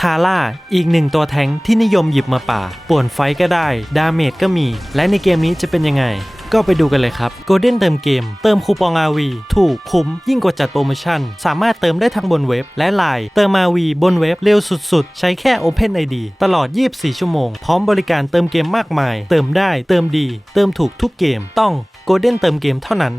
ทาร่าอีกหนึ่งตัวแทงค์ที่นิยมหยิบมาป่า ป่วนไฟก็ได้ ดาเมจก็มี และในเกมนี้จะเป็นยังไง ก็ไปดูกันเลยครับ Golden เติมเกม เติมคูปอง RV ถูกคุ้ม ยิ่งกว่าจัดโปรโมชั่น สามารถเติมได้ทั้งบนเว็บและไลน์เติม RV บนเว็บเร็วสุดๆ ใช้แค่ Open ID ตลอด 24 ชั่วโมง พร้อมบริการเติมเกมมากมาย เติมได้เติมดี เติมถูกทุกเกม ต้อง Golden เติมเกมเท่านั้น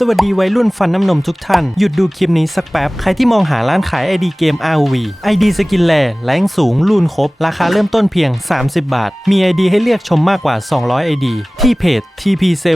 สวัสดีวัยรุ่นฟันน้ำนมทุกท่าน หยุดดูคลิปนี้สักแป๊บ ใครที่มองหาร้านขาย ID เกม ROV ID สกินแลแรงสูงรุ่นครบ ราคาเริ่มต้นเพียง 30 บาท มี ID ให้เลือกชมมากกว่า 200 ID ที่เพจ TP7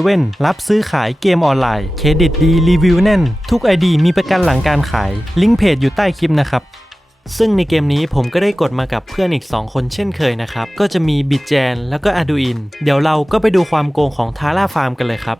รับซื้อขายเกมออนไลน์ เครดิตดีรีวิวแน่น ทุก ID มีประกันหลังการขาย ลิงก์เพจอยู่ใต้คลิปนะครับซึ่งในเกมนี้ผมก็ได้กดมากับเพื่อนอีก 2 คนเช่นเคยนะครับ ก็จะมีบิดแจนแล้วก็อาดูอิน เดี๋ยวเราก็ไปดูความโกงของทาร่าฟาร์มกันเลยครับ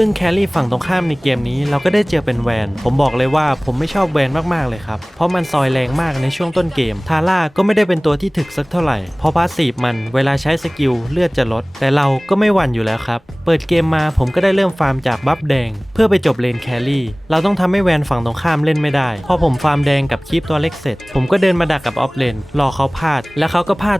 ซึ่งแครี่ฝั่งตรงข้ามในเกมนี้เราก็ได้เจอเป็นแวน ผมบอกเลยว่าผมไม่ชอบแวนมากๆเลยครับ เพราะมันซอยแรงมากในช่วงต้นเกม ทาร่าก็ไม่ได้เป็นตัวที่ถึกสักเท่าไหร่ เพราะพาสซีฟมันเวลาใช้สกิลเลือดจะลด แต่เราก็ไม่หวั่นอยู่แล้วครับ เปิดเกมมาผมก็ได้เริ่มฟาร์มจากบัฟแดง เพื่อไปจบเลนแครี่ เราต้องทำให้แวนฝั่งตรงข้ามเล่นไม่ได้ พอผมฟาร์มแดงกับคีปตัวเล็กเสร็จ ผมก็เดินมาดักกับออฟเลน รอเขาพลาด แล้วเขาก็พลาด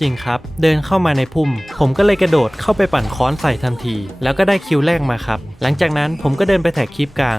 จริงครับ เดินเข้ามาในพุ่ม ผมก็เลยกระโดดเข้าไปปั่นค้อนใส่ทันที แล้วก็ได้คิวแรกมาครับ หลังจากจากนั้นผมก็เดินไปแท็กคลิปกลาง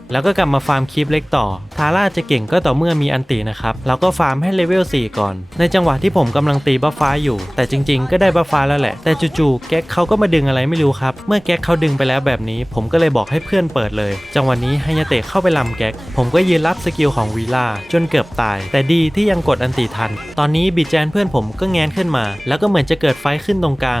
แล้วก็กลับมาฟาร์มคีปเล็กต่อ ทาร่าจะเก่งก็ต่อเมื่อมีอันตีนะครับเราก็ฟาร์มให้เลเวล 4 ก่อน ในจังหวะที่ผมกำลังตีบัฟฟ้าอยู่ แต่จริงๆ ก็ได้บัฟฟ้าแล้วแหละ แต่จู่ๆ แก๊กเขาก็มาดึงอะไรไม่รู้ครับ เมื่อแก๊กเขาดึงไปแล้วแบบนี้ ผมก็เลยบอกให้เพื่อนเปิดเลย จังหวะนี้ไฮยาเตะเข้าไปลำแก๊ก ผมก็ยืนรับสกิลของวีล่าจนเกือบตาย แต่ดีที่ยังกดอันตีทัน ตอนนี้บีแจนเพื่อนผมก็แงนขึ้นมา แล้วก็เหมือนจะเกิดไฟขึ้นตรงกลาง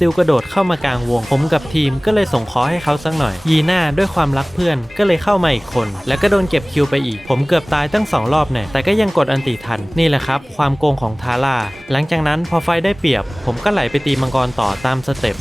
ซิลกระโดดเข้ามากลางวง ผมกับทีมก็เลยส่งคอให้เขาสักหน่อย ยีน่าด้วยความรักเพื่อนก็เลยเข้ามาอีกคนแล้วก็โดนเก็บคิวไปอีก ผมเกือบตายตั้งสองรอบเนี่ยแต่ก็ยังกดอันติทัน นี่แหละครับ ความโกงของทาร่าหลังจากนั้นพอไฟได้เปรียบ ผมก็ไหลไปตีมังกรต่อตามสเต็ป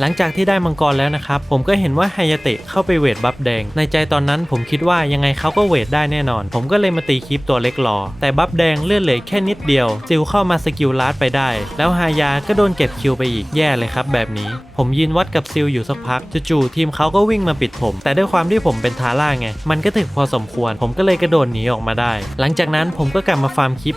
หลังจากที่ได้มังกรแล้วนะครับ ผมก็เห็นว่าไฮยาเตะเข้าไปเวทบัฟแดง ในใจตอนนั้นผมคิดว่ายังไงเขาก็เวทได้แน่นอน ผมก็เลยมาตีคลิปตัวเล็กรอ แต่บัฟแดงเลื่อนเลือแค่นิดเดียวซิลเข้ามาสกิลลาดไปได้ แล้วฮายาก็โดนเก็บคิวไปอีกแย่เลยครับแบบนี้ ผมยืนวัดกับซิลอยู่สักพักจู่ๆทีมเขาก็วิ่งมาปิดผม แต่ด้วยความที่ผมเป็นทาร่าไง มันก็ถึกพอสมควร ผมก็เลยกระโดดหนีออกมาได้ หลังจากนั้นผมก็กลับมาฟาร์มคลิป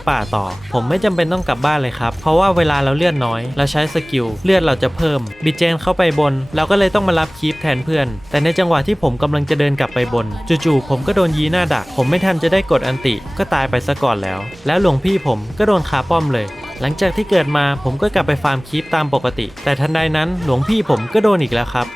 ป่าต่อ ผมไม่จำเป็นต้องกลับบ้านเลยครับเพราะว่าเวลาเราเลือดน้อย เราใช้สกิลเลือดเราจะเพิ่มบิเจนเขาาไปบน เราก็เลยต้องมารับคีปแทนเพื่อน แต่ในจังหวะที่ผมกำลังจะเดินกลับไปบน จู่ๆผมก็โดนยีหน้าดัก ผมไม่ทันจะได้กดอันติ ก็ตายไปซะก่อนแล้ว แล้วหลวงพี่ผมก็โดนคาป้อมเลยหลังจากที่เกิดมาผมก็กลับไปฟาร์มคีปตามปกติ แต่ทันใดนั้นหลวงพี่ผมก็โดนอีกแล้วครับ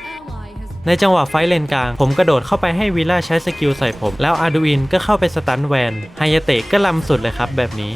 ในจังหวะไฟเลนกลาง ผมกระโดดเข้าไปให้วิลล่าใช้สกิลใส่ผม แล้วอาดูอินก็เข้าไปสตันแวนไฮยาเตะก็ลำสุดเลยครับแบบนี้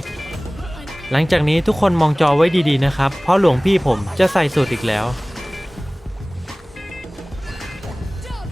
หลังจากนี้ทุกคนมองจอไว้ดีๆนะครับ เพราะหลวงพี่ผมจะใส่สูตรอีกแล้ว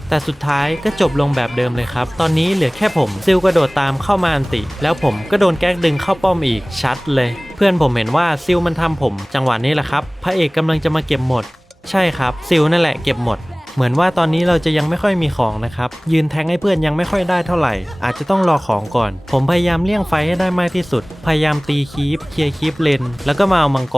แต่สุดท้ายก็จบลงแบบเดิมเลยครับ ตอนนี้เหลือแค่ผมซิลกระโดดตามเข้ามาอันติ แล้วผมก็โดนแก๊กดึงเข้าป้อมอีกชัดเลย เพื่อนผมเห็นว่าซิลมันทำผม จังหวะนี้แหละครับ พระเอกกำลังจะมาเก็บหมด ใช่ครับซิลนั่นแหละเก็บหมดเหมือนว่าตอนนี้เราจะยังไม่ค่อยมีของนะครับ ยืนแทงให้เพื่อนยังไม่ค่อยได้เท่าไหร่ อาจจะต้องรอของก่อน ผมพยายามเลี่ยงไฟให้ได้มากที่สุด พยายามตีคีปเคลียร์คีปเลน แล้วก็มาเอามังก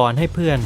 รให้เพื่อน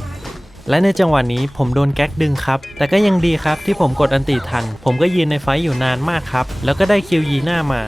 และในจังหวะนี้ผมโดนแก๊กดึงครับ แต่ก็ยังดีครับที่ผมกดอันติทัน ผมก็ยืนในไฟอยู่นานมากครับ แล้วก็ได้คิวยีหน้ามา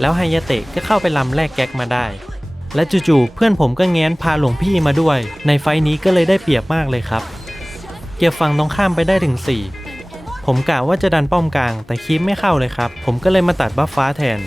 แล้วไฮยาเตะก็เข้าไปลำแลกแก๊กมาได้ และจู่ๆเพื่อนผมก็แง้นพาหลวงพี่มาด้วย ในไฟนี้ก็เลยได้เปรียบมากเลยครับ เก็บฝั่งตรงข้ามไปได้ถึง 4 ผมกะว่าจะดันป้อมกลาง แต่คีปไม่เข้าเลยครับ ผมก็เลยมาตัดบัฟฟ้าแทน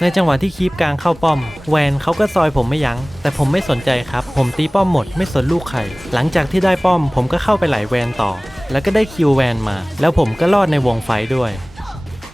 ในจังหวะที่คีปกลางเข้าป้อม แวนเขาก็ซอยผมไม่ยัง้ง แต่ผมไม่สนใจครับ ผมตีป้อมหมดไม่สนลูกไข่ หลังจากที่ได้ป้อม ผมก็เข้าไปไหลแวนต่อ แล้วก็ได้คิวแวนมา แล้วผมก็รอดในวงไฟด้วย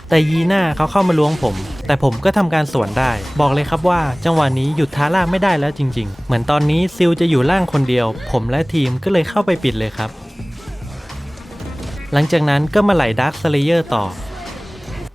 แต่ยีน่าเขาเข้ามาล้วงผม แต่ผมก็ทำการสวนได้ บอกเลยครับว่าจังหวะนี้หยุดท้าร่าไม่ได้แล้วจริง ๆ เหมือนตอนนี้ซิลจะอยู่ล่างคนเดียว ผมและทีมก็เลยเข้าไปปิดเลยครับ หลังจากนั้นก็มาไหลดาร์คสเลเยอร์ต่อ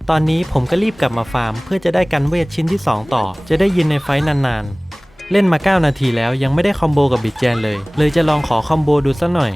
ตอนนี้ผมก็รีบกลับมาฟาร์ม เพื่อจะได้กันเวทชิ้นที่ 2 ต่อ จะได้ยินในไฟนานๆ เล่นมา 9 นาทีแล้วยังไม่ได้คอมโบกับบิดแจนเลย เลยจะลองขอคอมโบดูสักหน่อย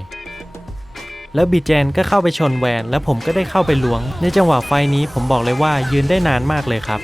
แล้วบิดแจนก็เข้าไปชนแวน แล้วผมก็ได้เข้าไปล้วง ในจังหวะไฟนี้ผมบอกเลยว่ายืนได้นานมากเลยครับ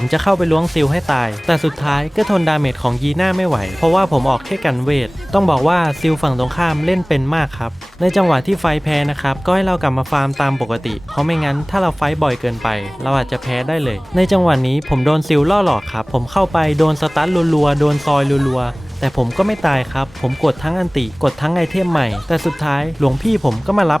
ผมจะเข้าไปล้วงซิลให้ตาย แต่สุดท้ายก็ทนดาเมจของยีน่าไม่ไหว เพราะว่าผมออกแค่กันเวท ต้องบอกว่าซิลฝั่งตรงข้ามเล่นเป็นมากครับ ในจังหวะที่ไฟแพ้นะครับ ก็ให้เรากลับมาฟาร์มตามปกติ เพราะไม่งั้นถ้าเราไฟบ่อยเกินไป เราอาจจะแพ้ได้เลย ในจังหวะนี้ผมโดนซิลล่อหลอกครับ ผมเข้าไปโดนสตันรัวๆ โดนซอยรัวๆแต่ผมก็ไม่ตายครับ ผมกดทั้งอันติ กดทั้งไอเทมใหม่ แต่สุดท้ายหลวงพี่ผมก็มารับ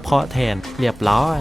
เคาะแทน เรียบร้อย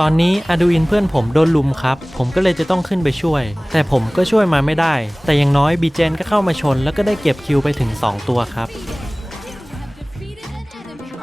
ตอนนี้อดูอินเพื่อนผมโดนลุมครับ ผมก็เลยจะต้องขึ้นไปช่วย แต่ผมก็ช่วยมาไม่ได้ แต่อย่างน้อยบีเจนก็เข้ามาชน แล้วก็ได้เก็บคิวไปถึง 2 ตัวครับ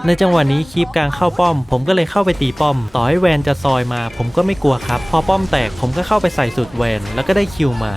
ในจังหวะนี้คีปกลางเข้าป้อม ผมก็เลยเข้าไปตีป้อม ต่อให้แวนจะซอยมา ผมก็ไม่กลัวครับ พอป้อมแตกผมก็เข้าไปใส่สุดแวน แล้วก็ได้คิวมา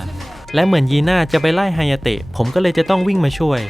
และเหมือนยีน่าจะไปไล่ไฮยาเตะ ผมก็เลยจะต้องวิ่งมาช่วย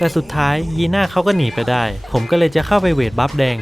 แต่สุดท้ายยีน่าเขาก็หนีไปได้ ผมก็เลยจะเข้าไปเวทบัฟแดง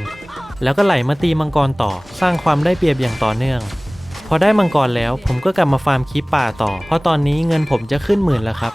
แล้วก็ไหลมาตีมังกรต่อ สร้างความได้เปรียบอย่างต่อเนื่อง พอได้มังกรแล้วผมก็กลับมาฟาร์มคีปป่าต่อ เพราะตอนนี้เงินผมจะขึ้นหมื่นแล้วครับ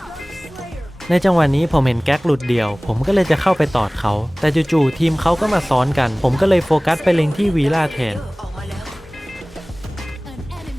ในจังหวะนี้ผมเห็นแก๊กหลุดเดียว ผมก็เลยจะเข้าไปตอดเขา แต่จู่ๆทีมเขาก็มาซ้อนกัน ผมก็เลยโฟกัสไปเล็งที่วีล่าแทน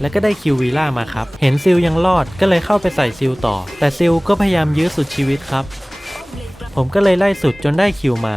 แล้วก็ได้คิววีล่ามาครับ เห็นซิลยังรอดก็เลยเข้าไปใส่ซิลต่อ แต่ซิลก็พยายามยื้อสุดชีวิตครับ ผมก็เลยไล่สุดจนได้คิวมา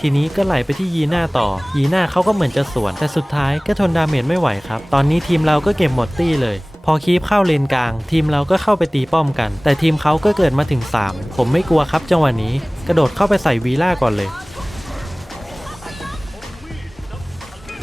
ทีนี้ก็ไหลไปที่ยีน่าต่อ ยีน่าเขาก็เหมือนจะสวน แต่สุดท้ายก็ทนดาเมจไม่ไหวครับ ตอนนี้ทีมเราก็เก็บหมดตี้เลย พอคีบเข้าเลนกลาง ทีมเราก็เข้าไปตีป้อมกัน แต่ทีมเขาก็เกิดมาถึง 3 ผมไม่กลัวครับจังหวะนี้ กระโดดเข้าไปใส่วีล่าก่อนเลย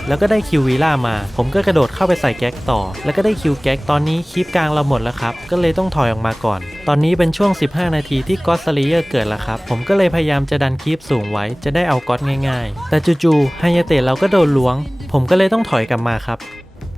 แล้วก็ได้คิววีล่ามา ผมก็กระโดดเข้าไปใส่แก๊กต่อ แล้วก็ได้คิวแก๊กตอนนี้คลิปกลางเราหมดแล้วครับ ก็เลยต้องถอยออกมาก่อน ตอนนี้เป็นช่วง 15 นาทีที่ก็อตสลีเยอร์เกิดแล้วครับ ผมก็เลยพยายามจะดันคลิปสูงไว้จะได้เอาก็อตง่ายๆ แต่จู่ๆไฮยาเตะเราก็โดนล้วง ผมก็เลยต้องถอยกลับมาครับ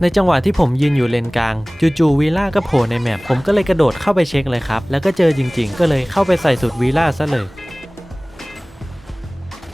ในจังหวะที่ผมยืนอยู่เลนกลางจู่ๆวีล่าก็โผล่ในแมปผมก็เลยกระโดดเข้าไปเช็คเลยครับ แล้วก็เจอจริงๆ ก็เลยเข้าไปใส่สุดวีล่าซะเลย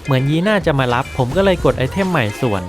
เหมือนยีน่าจะมารับ ผมก็เลยกดไอเทมใหม่ส่วน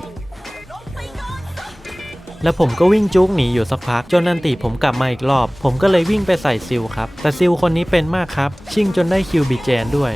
แล้วผมก็วิ่งจุกหนีอยู่สักพักจนนันติผมกลับมาอีกรอบ ผมก็เลยวิ่งไปใส่ซิลครับ แต่ซิลคนนี้เป็นมากครับ ชิ่งจนได้คิวบีแจนด้วย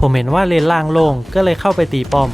ผมเห็นว่าเลนล่างโล่งก็เลยเข้าไปตีป้อม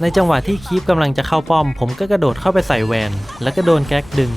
ในจังหวะที่คีปกำลังจะเข้าป้อม ผมก็กระโดดเข้าไปใส่แวน แล้วก็โดนแก๊กดึง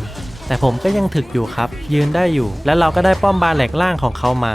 แต่ผมก็ยังถึกอยู่ครับ ยืนได้อยู่ แล้วเราก็ได้ป้อมบาแหลกล่างของเขามา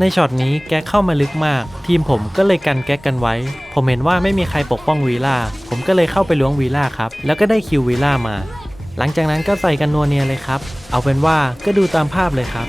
ในช็อตนี้แก๊กเข้ามาลึกมาก ทีมผมก็เลยกันแก๊กกันไว้ ผมเห็นว่าไม่มีใครปกป้องวีล่า ผมก็เลยเข้าไปล้วงวีล่าครับ แล้วก็ได้คิววีล่ามา หลังจากนั้นก็ใส่กันนัวเนียเลยครับ เอาเป็นว่าก็ดูตามภาพเลยครับ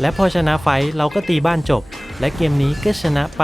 และพอชนะไฟท์เราก็ตีบ้านจบ และเกมนี้ก็ชนะไป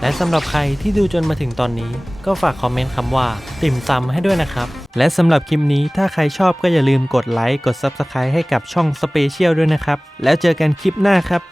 และสำหรับใครที่ดูจนมาถึงตอนนี้ ก็ฝากคอมเมนต์คำว่า ติ่มซำให้ด้วยนะครับ และสำหรับคลิปนี้ถ้าใครชอบก็อย่าลืมกดไลค์กด Subscribe ให้กับช่องสเปเชียลด้วยนะครับ แล้วเจอกันคลิปหน้าครับ